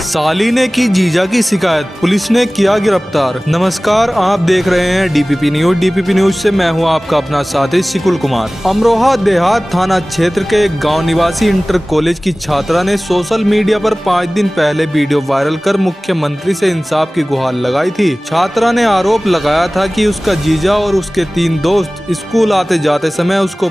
साली ने की जीजा की शिकायत। पुलिस ने किया गिरफ़्तार। नमस्कार, आप देख रहे हैं डीपीपी न्यूज़। डीपीपी न्यूज़ से मैं हूँ आपका अपना साथी सिकुल कुमार। अमरोहा देहात थाना क्षेत्र के एक गाँव निवासी इंटर कॉलेज की छात्रा ने सोशल मीडिया पर पाँच दिन पहले वीडियो वायरल कर मुख्यमंत्री से इंसाफ की गुहार लगाई थी। छात्रा ने आरोप लगाया था की उसका जीजा और उसके तीन दोस्त स्कूल आते जाते समय उसको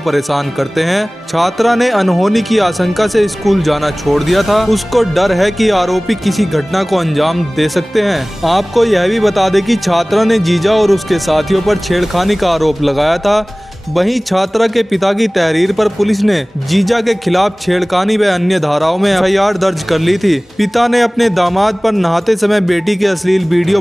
परेशान करते हैं। छात्रा ने अनहोनी की आशंका से स्कूल जाना छोड़ दिया था। उसको डर है की आरोपी किसी घटना को अंजाम दे सकते हैं। आपको यह भी बता दें कि छात्रा ने जीजा और उसके साथियों पर छेड़खानी का आरोप लगाया था। वहीं छात्रा के पिता की तहरीर पर पुलिस ने जीजा के खिलाफ छेड़खानी व अन्य धाराओं में एफआईआर दर्ज कर ली थी। पिता ने अपने दामाद पर नहाते समय बेटी के अश्लील वीडियो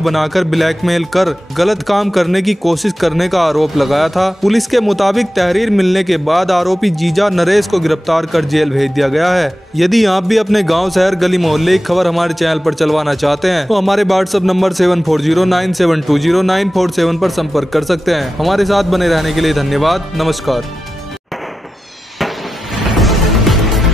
बनाकर ब्लैकमेल कर गलत काम करने की कोशिश करने का आरोप लगाया था। पुलिस के मुताबिक तहरीर मिलने के बाद आरोपी जीजा नरेश को गिरफ़्तार कर जेल भेज दिया गया है। यदि आप भी अपने गाँव, शहर, गली, मोहल्ले की खबर हमारे चैनल पर चलवाना चाहते हैं तो हमारे WhatsApp number seven four zero nine seven two zero nine four seven पर संपर्क कर सकते हैं। हमारे साथ बने रहने के लिए धन्यवाद नमस्कार।